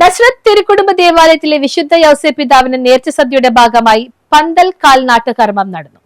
നസ്രത്ത് തിരുക്കുടുംബ ദേവാലയത്തിലെ വിശുദ്ധ യൗസെ പിതാവിന് നേർച്ച സദ്യയുടെ ഭാഗമായി പന്തൽ കാൽനാട്ട് കർമ്മം നടന്നു.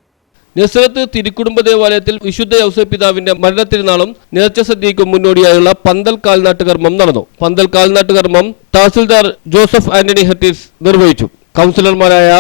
നസ്രത്ത് തിരുക്കുടുംബ ദേവാലയത്തിൽ വിശുദ്ധ യൗസെ പിതാവിന്റെ മരണത്തിരുനാളും നേർച്ച സദ്യയ്ക്കും മുന്നോടിയായുള്ള പന്തൽ കാൽനാട്ട് കർമ്മം നടന്നു. പന്തൽ കാൽനാട്ട് കർമ്മം തഹസിൽദാർ ജോസഫ് ആന്റണി ഹെർട്ടിസ് നിർവഹിച്ചു. കൗൺസിലർമാരായ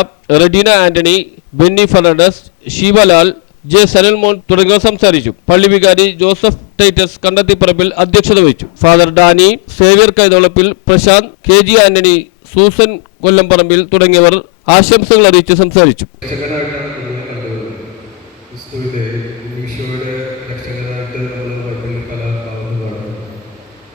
റെഡീന ആന്റണി ബെന്നി ഫെർണാണ്ടസ് ഷീബലാൽ ജെ സനൽമോൻ തുടങ്ങിയവർ സംസാരിച്ചു. പള്ളി വികാരി ജോസഫ് ടൈറ്റസ് കണ്ടത്തിപ്പറമ്പിൽ അധ്യക്ഷത വഹിച്ചു. Father Dani Xavier Kaitholappil Prashanth K G Antony Susan Kollamparambil തുടങ്ങിയവർ ആശംസകൾ അറിയിച്ച് സംസാരിച്ചു.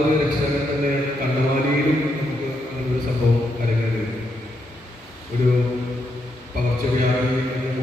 ഒരു രക്ഷകൻ തന്നെയാണ് അങ്ങനൊരു സംഭവം ഒരു പകർച്ചവ്യാധി എന്ന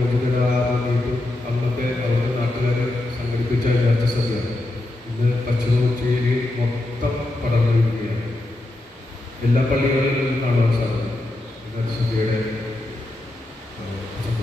എല്ലാ പള്ളികളിലും കാണാൻ സാധിക്കും.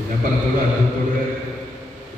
ഞാൻ പലപ്പോഴും അനുഭവത്തോടെ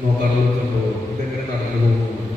നോക്കാറുള്ള സംഭവം. ഇതെങ്ങനെ നടന്നു പോകുന്നു?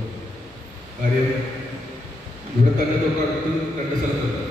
കാര്യം ഇവിടെ തന്നെ തൊട്ടടുത്ത് രണ്ട് സ്ഥലത്തുണ്ട്.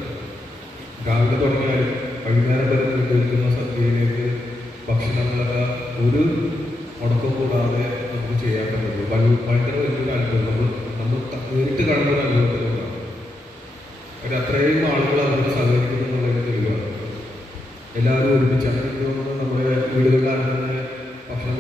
രാവിലെ തുടങ്ങിയാലും വൈകുന്നേരം വരെ നിർവഹിക്കുന്ന സദ്യയിലേക്ക് ഭക്ഷണങ്ങളൊക്കെ ഒരു മുടക്കം കൂടാതെ നമുക്ക് ചെയ്യാൻ പറ്റുള്ളൂ ഭയങ്കര വലിയൊരു അനുഭവം. നമ്മൾ നേരിട്ട് കാണുന്ന വീടുകളിലാണ് ഭക്ഷണം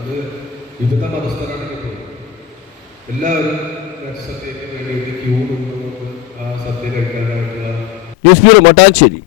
അത് വിവിധ മതസ്ഥരാണ് കിട്ടുന്നത്. എല്ലാവരും സദ്യയ്ക്ക് വേണ്ടിയിട്ട് ക്യൂ ആ സദ്യ കഴിക്കാനായിട്ടുള്ള ന്യൂസ് ബ്യൂറോ മട്ടാഞ്ചേരി.